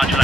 Entering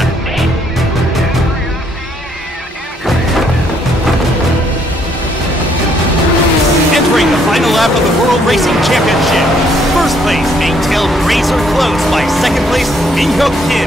the final lap of the World Racing Championship. First place being tailed razor close by second place Minhyuk Kim.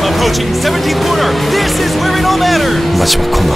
Approaching 17th corner, this is where it all matters. 마지막 코너.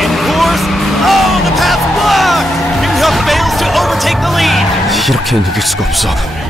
In course, oh, the path blocked! Minhyuk fails to overtake the lead. 이렇게 이길 수가 없어.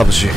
아버지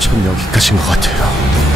전 여기까지인 것 같아요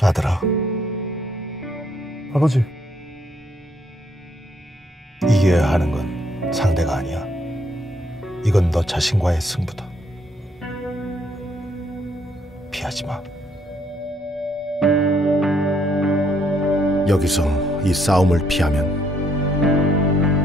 아들아. 아버지. 이겨야 하는 건 상대가 아니야. 이건 너 자신과의 승부다. 피하지 마. 여기서 이 싸움을 피하면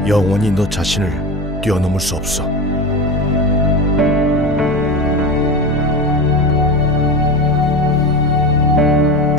영원히 너 자신을 뛰어넘을 수 없어.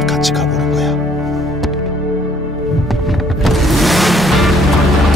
같이 가보는 거야.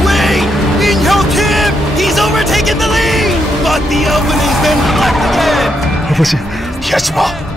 Wait! Minhyuk Kim! He's overtaken the lead! But the opening's been blocked again! 아버지, 피하지 마.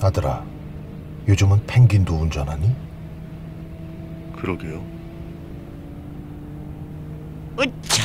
아들아, 요즘은 펭귄도 운전하니? 그러게요. 으차.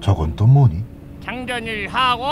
저건 또 뭐니? 장전을 하고.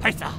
발사.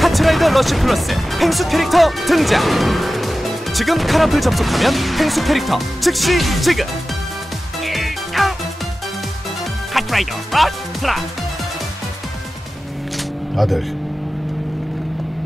카트라이더 러쉬 플러스 펭수 캐릭터 등장. 지금 카라플 접속하면 펭수 캐릭터 즉시 지급. 일정 카트라이더 러쉬 플러스 아들,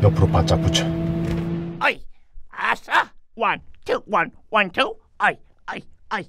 옆으로 바짝 붙여. 어이 아싸 원투 원 원투 어이 어이 어이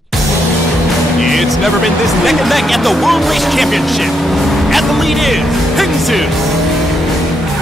It's never been this neck and neck at the World Race Championship. At the lead is Pingsu.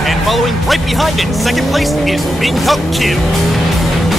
And following right behind in second place is Minhyuk Kim.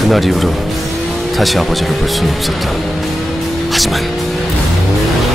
그날 이후로 다시 아버지를 볼 수는 없었다 하지만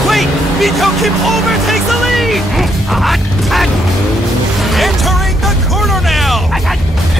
Wait! Minhyuk Kim overtakes the lead!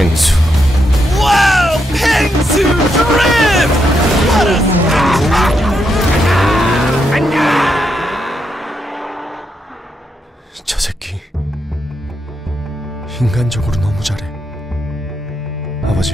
펭수 Drift! What a 저 새끼 인간적으로 너무 잘해 아버지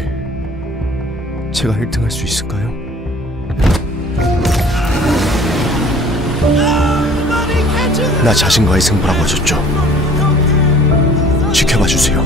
제가 1등 할 수 있을까요? 나 자신과의 승부라고 하셨죠 지켜봐 주세요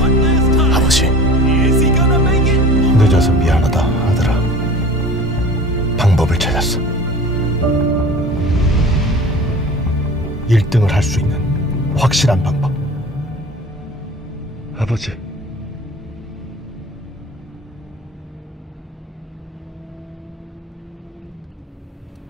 1등을 할 수 있는 확실한 방법. 아버지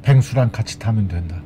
펭수랑 같이 타면 된다.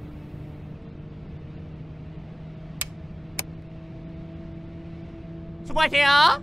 수고하세요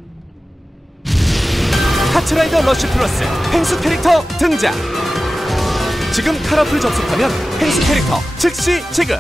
카트라이더 러쉬 플러스 펭수 캐릭터 등장 지금 카라플 접속하면 펭수 캐릭터 즉시 지급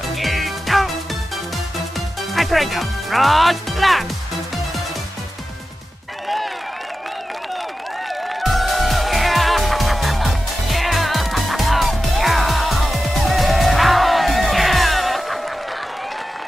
트라이더 러쉬 플러스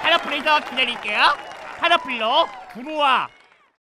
카라플에서 기다릴게요. 카라플로 굴러와